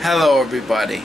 Hello everybody.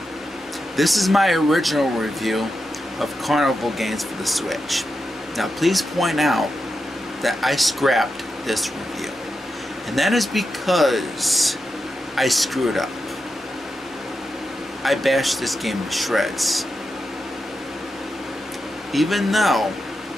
This is my original review of Carnival games for the Switch. Now please point out that I scrapped this review. And that is because I screwed up. I bashed this game to shreds. Even though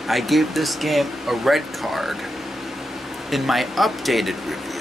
I gave this game a red card in my updated review.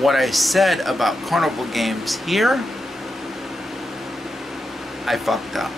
What I said about Carnival games here, I fucked up.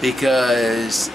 Because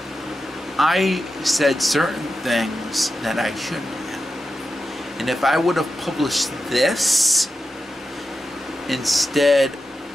I said certain things that I shouldn't have. And if I would have published this instead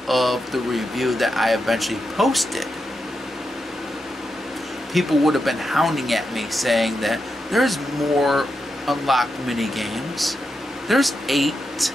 of the review that I eventually posted, people would have been hounding at me saying that there's more unlocked mini games. There's eight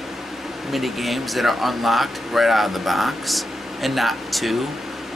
mini games that are unlocked right out of the box and not two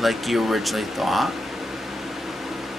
like you originally thought.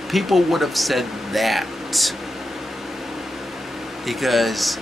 People would have said that because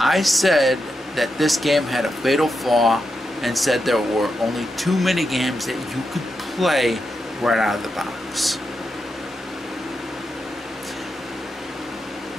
I said that this game had a fatal flaw and said there were only two mini games that you could play right out of the box.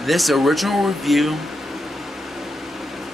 This original review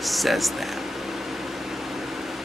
says that.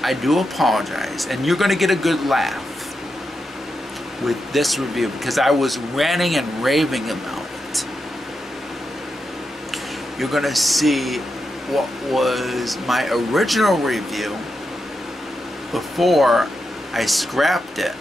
I do apologize, and you're going to get a good laugh with this review because I was ranting and raving about it. You're going to see what was my original review before I scrapped it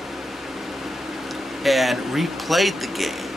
and replayed the game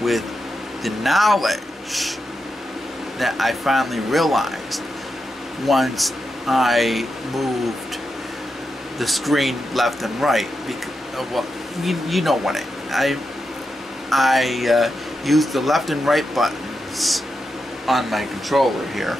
with the knowledge that I finally realized once I moved the screen left and right because uh, well you, you know what I I I uh, used the left and right buttons on my controller here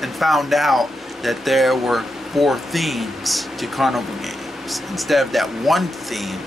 and found out that there were four themes to Carnival games instead of that one theme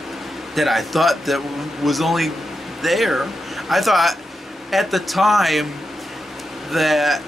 that I thought that was only there. I thought at the time that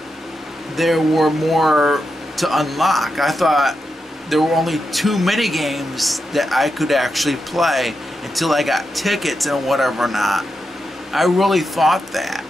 there were more to unlock. I thought there were only two mini games that I could actually play until I got tickets and whatever not. I really thought that.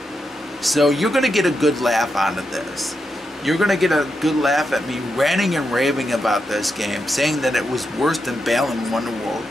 So you're going to get a good laugh out of this. You're going to get a good laugh at me ranting and raving about this game, saying that it was worse than Balan Wonderworld,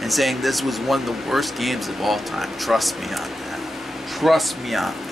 and saying this was one of the worst games of all time. Trust me on that. Trust me on that.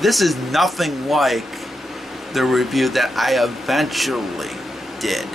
This is nothing like the review that I eventually did.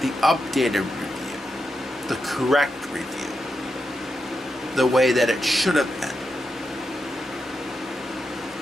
The updated review. The correct review. The way that it should have been.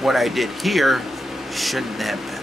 What I did here shouldn't have been.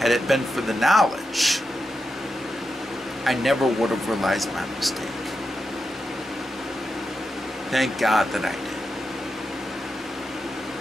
Had it been for the knowledge, I never would have realized my mistake. Thank God that I did.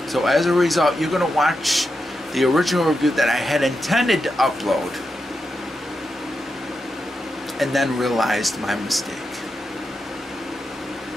So as a result, you're going to watch the original review that I had intended to upload and then realized my mistake.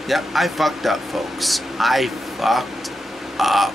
Yep, I fucked up, folks. I fucked up.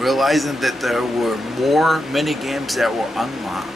Realizing that there were more mini games that were unlocked.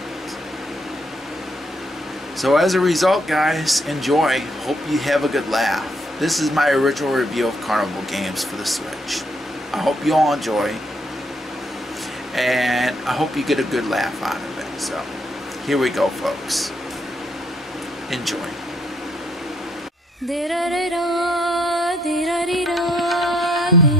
So as a result, guys, enjoy. Hope you have a good laugh. This is my original review of Carnival games for the Switch. I hope you all enjoy. And I hope you get a good laugh out of it. So, here we go, folks. Enjoy.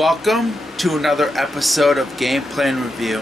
Welcome to another episode of Gameplay and Review.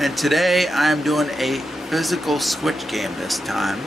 And today I'm doing a physical Switch game this time.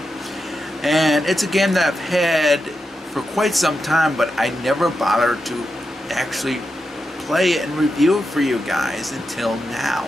And it's a game that I've had for quite some time, but I never bothered to actually play it and review it for you guys until now.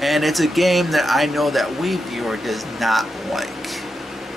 And it's a game that I know that Wii viewer does not like.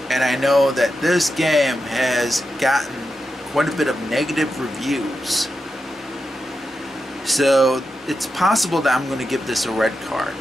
And I know that this game has gotten quite a bit of negative reviews. So it's possible that I'm going to give this a red card.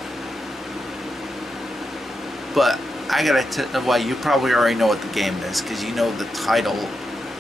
But I gotta tell well, you probably already know what the game is because you know the title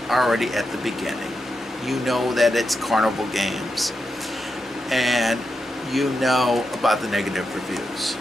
already at the beginning. You know that it's Carnival Games. And you know about the negative reviews.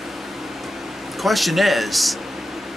The question is,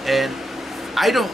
and I don't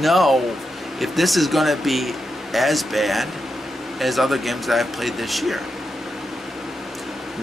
know if this is going to be as bad as other games that I've played this year.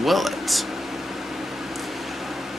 Will it?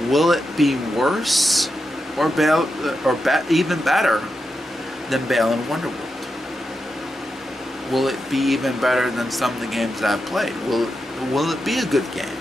Will it be worse or, ba- or ba- even better than Balan Wonderworld? Will it be even better than some of the games I've played? Will will it be a good game?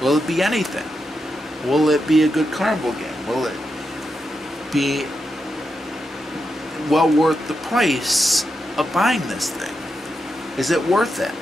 Will it be anything? Will it be a good carnival game? Will it be well worth the price of buying this thing? Is it worth it?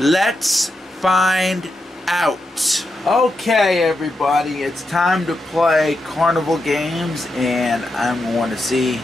Let's find out. Okay, everybody, it's time to play carnival games, and I'm going to see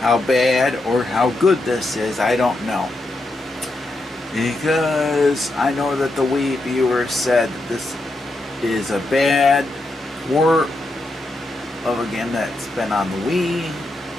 how bad or how good this is. I don't know. Because I know that the Wii viewer said that this is a bad port of a game that's been on the Wii.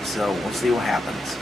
So we'll see what happens.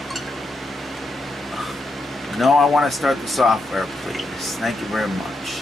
No, I want to start the software, please. Thank you very much.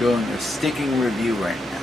Doing a sticking review right now.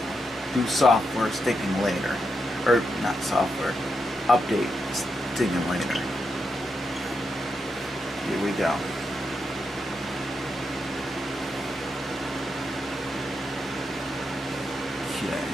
Do software sticking later. Or, not software, update sticking later. Here we go. Okay.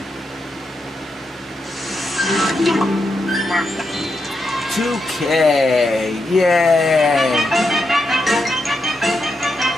2K! Yay!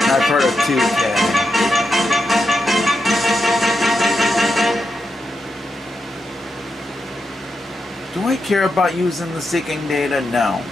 I've heard of 2K. Care about using the sticking data? No.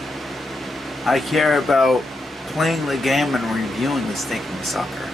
I care about playing the game and reviewing the sticking sucker.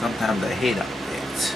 Sometimes I hate updates.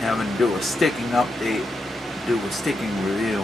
Having to do a sticking update, do a sticking review.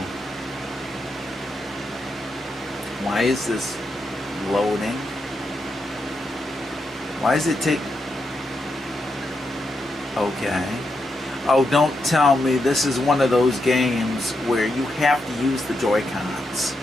Why is this loading? Why does it take... Okay. Oh, don't tell me this is one of those games where you have to use the Joy-Cons.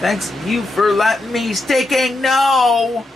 Thanks you for letting me sticking no!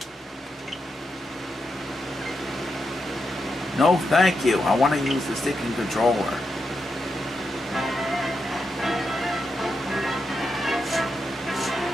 No, thank you. I want to use the sticking controller.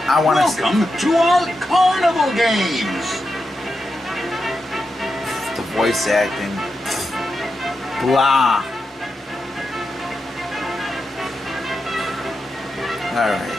I want to. Welcome to our carnival games. The voice acting. Blah. All right.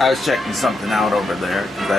I was checking something out over there because I,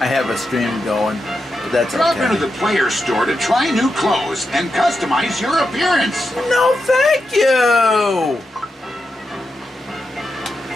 I have a stream going, but that's Drop okay. into the player store to try new clothes and customize your appearance. No, thank you.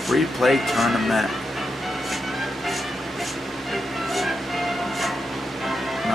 Free play tournament.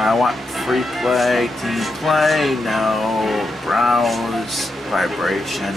I want free play, team play, no, browse, vibration.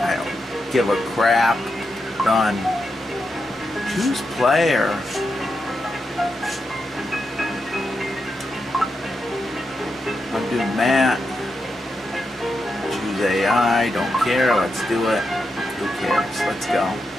I don't give a crap. Done. Choose player. I'll do Matt. Choose AI, don't care, let's do it. Who cares? Let's go.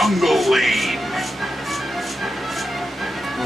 Jungle Lane.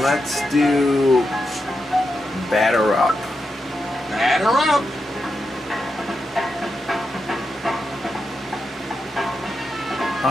Let's do batter up. Batter up.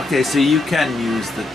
Okay, so you can use the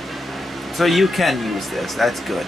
so you can use this. That's good.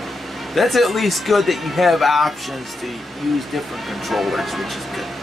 That's at least good that you have options to use different controllers, which is good.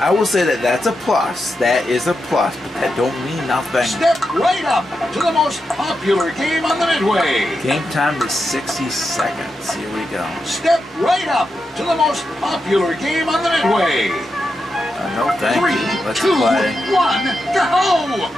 I will say that that's a plus. That is a plus, but that don't mean nothing. Step right up to the most popular game on the Midway. Game time is 60 seconds. Here we go. Step right up to the most popular game on the Midway. Uh, no thank Three, you. Let's two, play. one, go!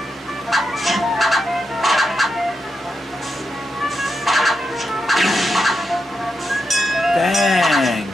Bang!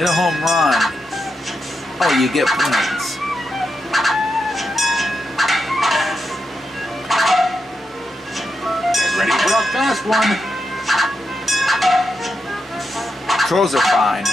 Hit a home run. Oh, you get points. Get ready for a fast one. Trolls are fine.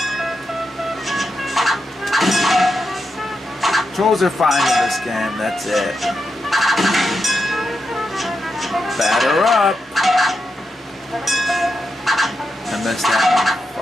Trolls are fine in this game, that's it. Batter up. I missed that one.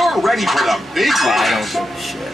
You're ready for the big one. I don't give a shit.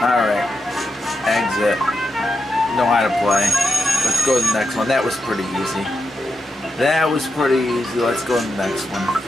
Alright. Exit. Know how to play. Let's go to the next one. That was pretty easy. That was pretty easy. Let's go to the next one.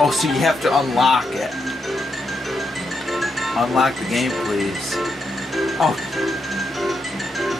Oh, so you have to unlock. Unlock the game, please. Oh.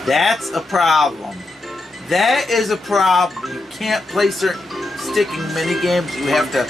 That's a problem. That is a problem. You can't play certain sticking mini games. You have to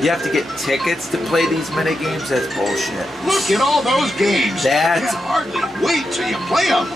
you have to get tickets to play these mini games. That's bullshit. Look at all those games. That's- hardly wait till you play them.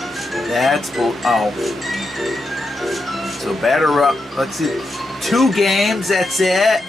That's bull oh. So batter up. Let's see. Two games, that's it.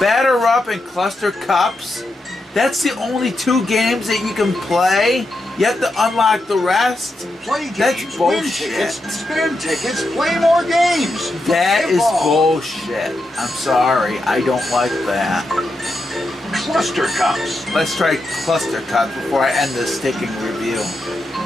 Batter up and cluster cups. That's the only two games that you can play. You have to unlock the rest. Play That's games, win bullshit. tickets, spin tickets, play more games. That is bullshit. I'm sorry. I don't like that. Cluster cups. Let's try cluster cups before I end this sticking review.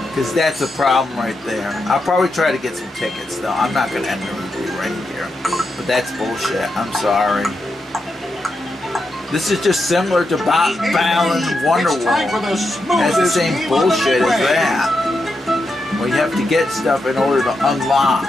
Because that's a problem right there. I'll probably try to get some tickets though. I'm not going to end the review right here. But that's bullshit. I'm sorry. This is just similar to Bob Hey, Fallon hey, Wonderworld. It's the That's the same game on the bullshit as that. Where you have to get stuff in order to unlock.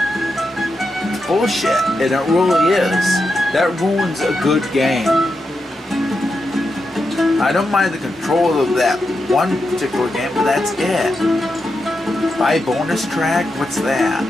Bullshit, and it really is. That ruins a good game. I don't mind the control of that one particular game, but that's it. Buy bonus track? What's that?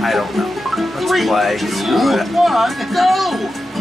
I don't know. Let's Three, play. two, one, go!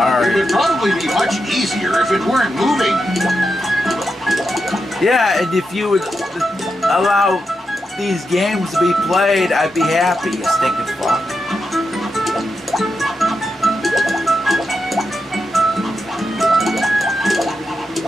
It would probably be much easier if it weren't moving. Yeah, and if you would allow these games to be played, I'd be happy, you stinking fuck.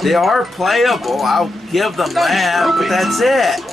They are playable, I'll give them that, but that's it.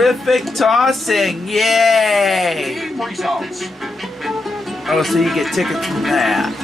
Terrific tossing, yay! Results. Oh, so you get tickets from that.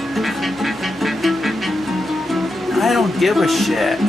I don't give a shit.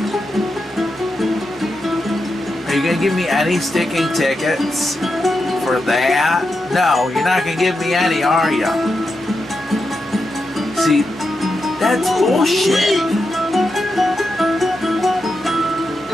Are you gonna give me any sticking tickets for that? No, you're not gonna give me any, are you? See, that's bullshit.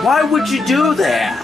Why would you do that?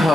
and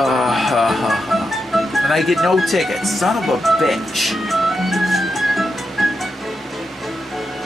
I get no tickets. Son of a bitch.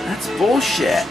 That's bullshit.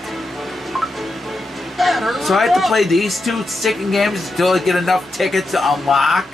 So I have to play these two sticking games until I get enough tickets to unlock?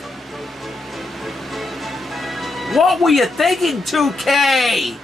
What were you thinking, 2K?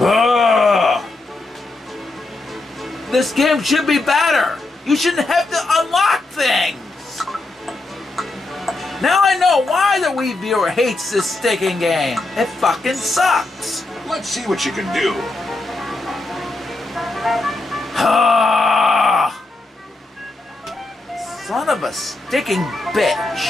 Ugh. This game should be better. You shouldn't have to unlock things. Now know why the Wii viewer hates this sticking game. It fucking sucks. Let's see what you can do. Ah! Son of a sticking bitch.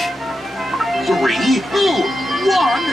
Three, two, one,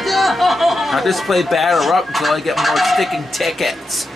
I'll just play batter up until I get more sticking tickets.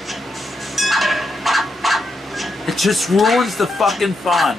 It just ruins the fucking fun.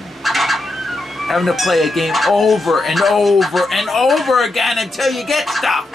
Having to play a game over and over and over again until you get stuff.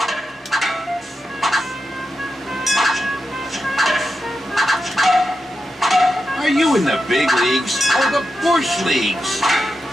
Are you in the big leagues or the bush leagues?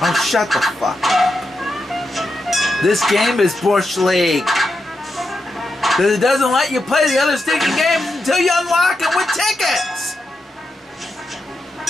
Oh, shut the fuck up. This game is Bush League. Because it doesn't let you play the other sticking games until you unlock it with tickets.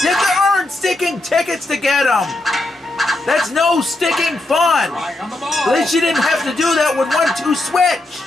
You have to earn sticking tickets to get them. That's no sticking fun. Right on the At least you didn't have to do that with one two switch.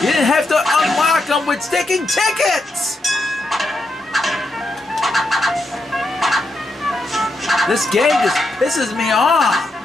You didn't have to unlock them with sticking tickets. This game just pisses me off.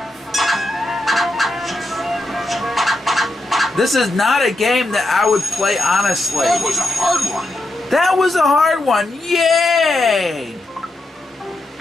This is not a game that I would play honestly. That was a hard one. That was a hard one. Yay!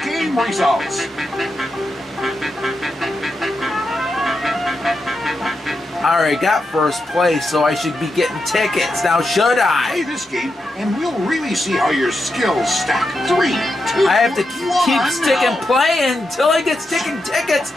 Game results. I already got first place, so I should be getting tickets. Now, should Play I? this game, and we'll really see how your skills stack. Three, two, I have to one, keep sticking now. playing until I get sticking tickets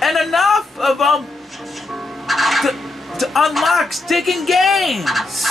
and enough of them to, to unlock sticking games.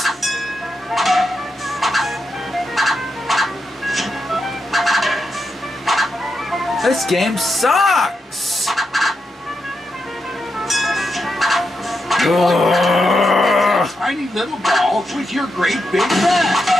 This game sucks. Tiny little ball with your great big bat.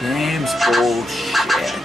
Game's bullshit.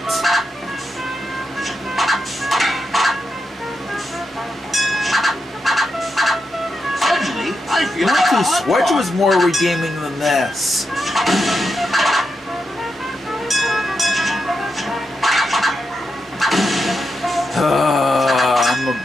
Suddenly, I feel like Two Switch was more redeeming than this.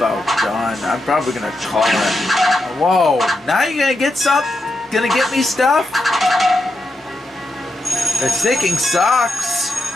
About done. I'm probably gonna call it. Whoa! Now you're gonna get some? Gonna get me stuff? The sticking sucks.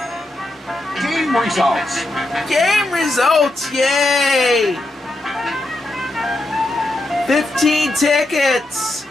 Game results. Game results! Yay! 15 tickets!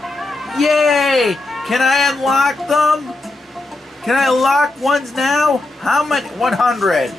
Yay! Can I unlock them? Can I unlock ones now? How many? 100.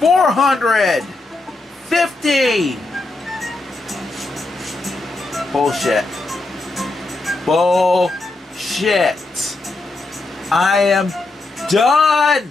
400. 50. Bullshit. Bullshit. I am done.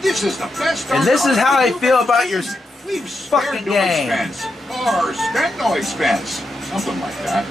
This is the best. And this is how I feel about your. We've fucking no game. expense. Or spent no expense. Something like that.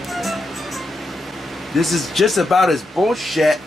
This is just about as bullshit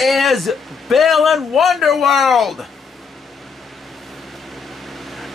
as Balan Wonderworld.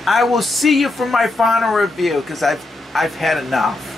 I will see you for my final review because I've I've had enough.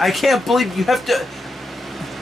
I can't believe you have to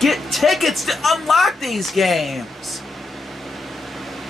get tickets to unlock these games.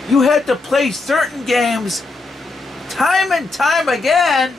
You had to play certain games time and time again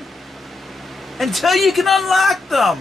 until you can unlock them.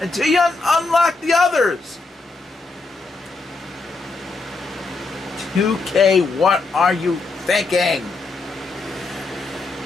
Until you un- unlock the others. 2K, what are you thinking?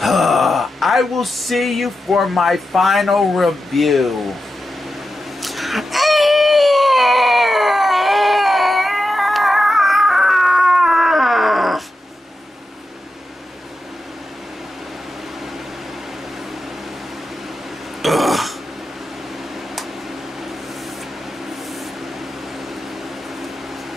I will see you for my final review.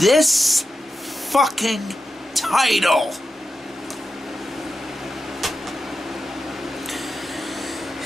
This fucking title.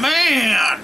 Man.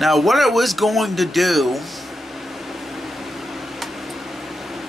Now, what I was going to do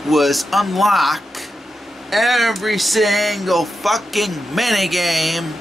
was unlock every single fucking minigame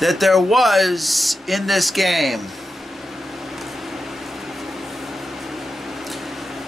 that there was in this game.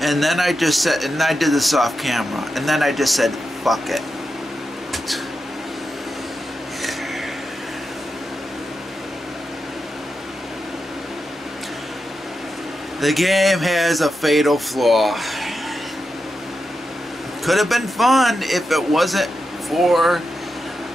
And then I just said, and I did this off camera, and then I just said, fuck it. The game has a fatal flaw. Could have been fun if it wasn't for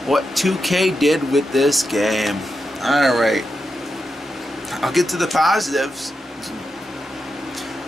what 2K did with this game. Alright. I'll get to the positives.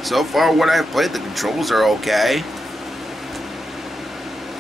So far, what I've played, the controls are okay.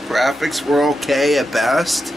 Graphics were okay at best.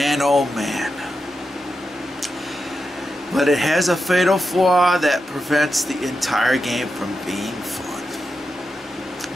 Man, oh man. But it has a fatal flaw that prevents the entire game from being fun.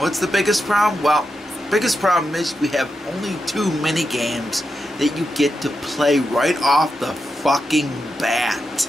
What's the biggest problem? Well, biggest problem is we have only two mini games that you get to play right off the fucking bat.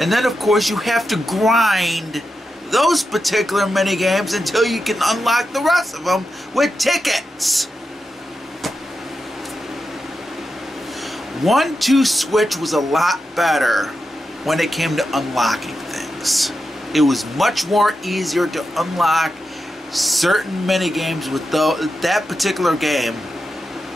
And then of course you have to grind those particular mini games until you can unlock the rest of them with tickets. One two switch was a lot better when it came to unlocking things. It was much more easier to unlock certain mini games with the, that particular game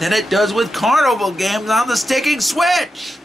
than it does with carnival games on the sticking switch.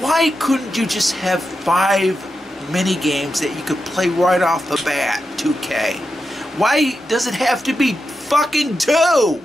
Why couldn't you just have five mini games that you could play right off the bat, 2K? Why does it have to be fucking two?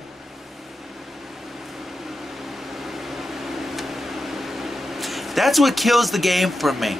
That's what kills the game for me.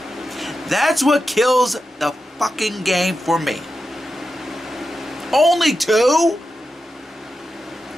That's what kills the fucking game for me. Only two?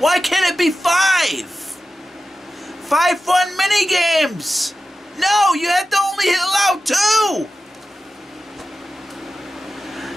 Why can't it be five? Five fun mini games. No, you have to only hit allow two.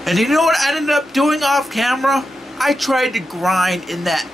And you know what I ended up doing off camera? I tried to grind in that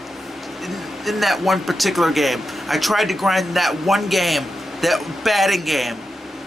in, in that one particular game. I tried to grind in that one game, that batting game.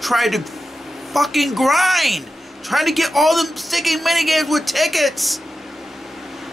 trying to fucking grind. Trying to get all them sticking minigames with tickets.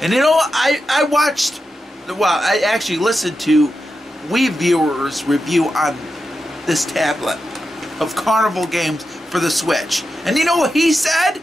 And you know? I, I watched, well, I actually listened to Wii viewer's review on this tablet of Carnival games for the Switch. And you know what he said?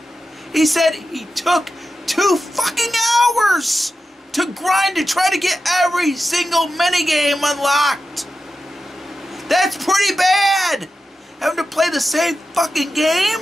He said he took two fucking hours to grind to try to get every single minigame unlocked. That's pretty bad. Having to play the same fucking game?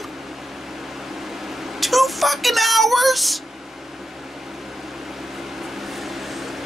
Two fucking hours?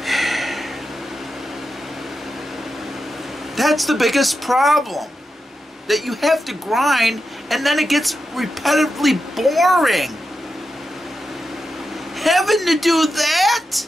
That's the biggest problem. That you have to grind and then it gets repetitively boring. Having to do that?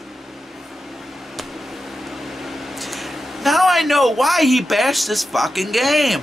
Now I know why he bashed this fucking game.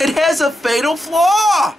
It has a fatal flaw.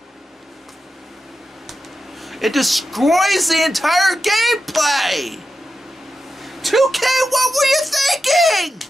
It destroys the entire gameplay. 2K, what were you thinking?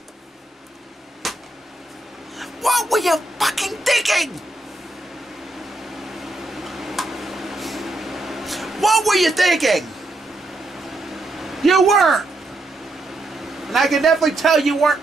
What were you fucking thinking? What were you thinking? You weren't. And I can definitely tell you weren't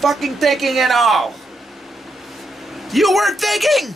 fucking thinking at all. You weren't thinking!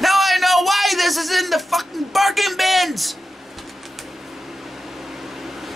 Now I know why this is in the fucking bargain bins!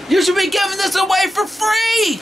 You should be giving this away for free!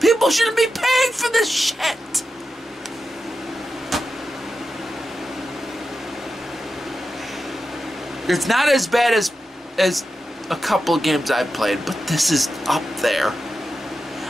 People shouldn't be paying for this shit! It's not as bad as as a couple games I've played, but this is up there.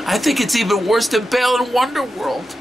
I think it's even worse than Balan Wonderworld.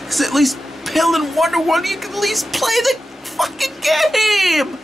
Because at least Balan Wonderworld, you can at least play the fucking game.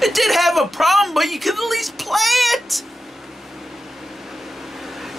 It did have a problem, but you can at least play it.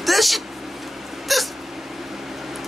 This, this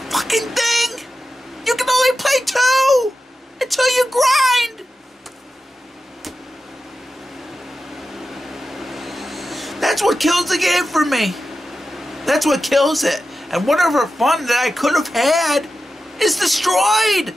fucking thing, you can only play two. It That's what kills the game for me. That's what kills it. And whatever fun that I could have had is destroyed.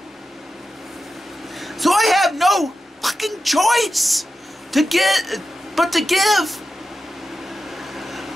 So I have no fucking choice to get but to give.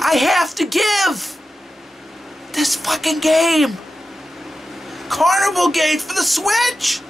I have to give this fucking game. Carnival Games for the Switch.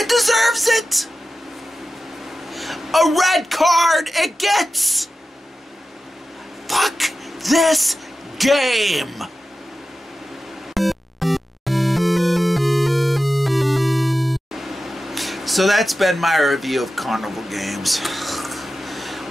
It deserves it. A red card it gets. Fuck this game. So that's been my review of Carnival Games.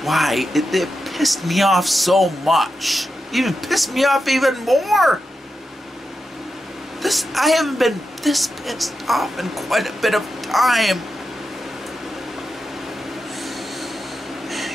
Why? It, it pissed me off so much. Even pissed me off even more. This I haven't been this pissed off in quite a bit of time.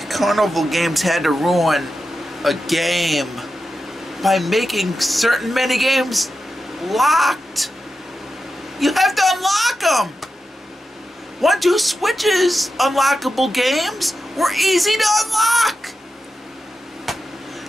Carnival Games had to ruin a game by making certain mini games locked. You have to unlock them. One two switches unlockable games were easy to unlock.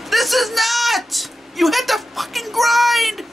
This is not. You had to fucking grind.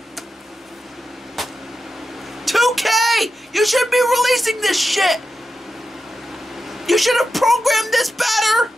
2K, you should be releasing this shit. You should have programmed this better.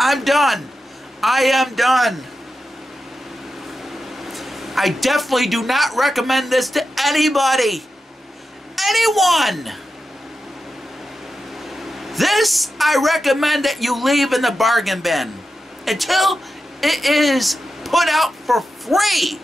I'm done. I am done. I definitely do not recommend this to anybody. Anyone. This I recommend that you leave in the bargain bin until it is put out for free.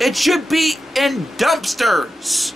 It should be in dumpsters.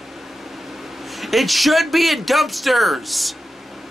It should be in dumpsters.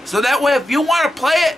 So that way, if you want to play it,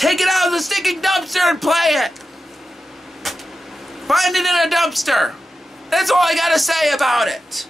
take it out of the stinking dumpster and play it. Find it in a dumpster. That's all I gotta say about it.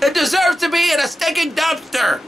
It deserves to be in a stinking dumpster.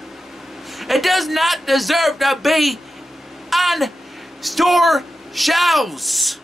It does not deserve to be on store shelves.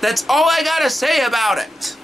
That's all I gotta say about it.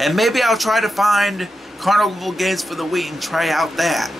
And maybe I'll try to find Carnival Games for the Wii and try out that.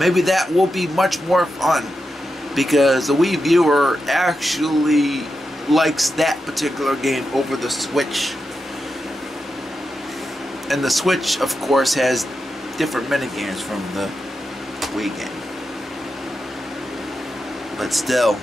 Maybe that will be much more fun because the Wii viewer actually likes that particular game over the Switch. And the Switch, of course, has different minigames from the Wii game. But still,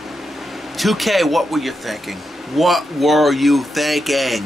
2K, what were you thinking? What were you thinking?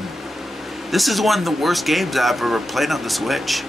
This is one of the worst games I've ever played on the Switch.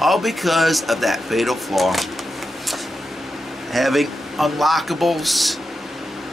All because of that fatal flaw. Having unlockables,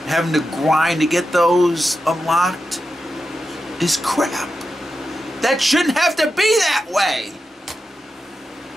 having to grind to get those unlocked is crap. That shouldn't have to be that way.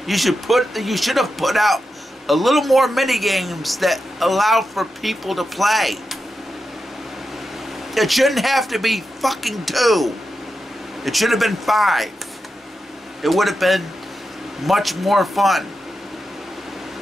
You should put you should have put out a little more mini games that allow for people to play. It shouldn't have to be fucking two. It should have been five. It would have been much more fun.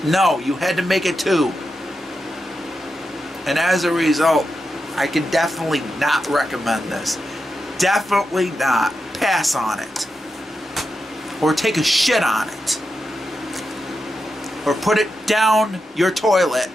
No, you had to make it two. And as a result, I can definitely not recommend this. Definitely not. Pass on it. Or take a shit on it. Or put it down your toilet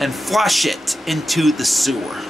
and flush it into the sewer.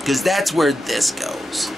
Because that's where this goes.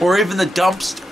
Or even the dumpster.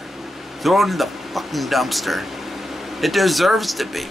Throw it in the fucking dumpster. It deserves to be.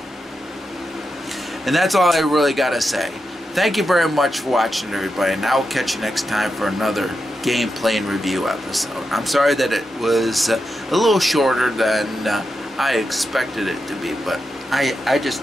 And that's all I really gotta say. Thank you very much for watching, everybody, and I will catch you next time for another gameplay and review episode. I'm sorry that it was uh, a little shorter than uh, I expected it to be, but I, I just,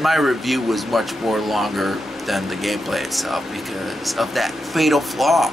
my review was much more longer than the gameplay itself because of that fatal flaw.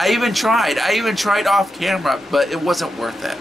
I even tried. I even tried off camera, but it wasn't worth it.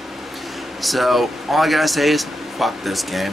So, all I gotta say is, fuck this game.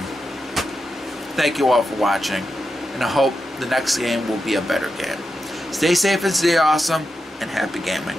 Thank you all for watching, and I hope the next game will be a better game. Stay safe and stay awesome, and happy gaming.